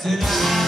tonight.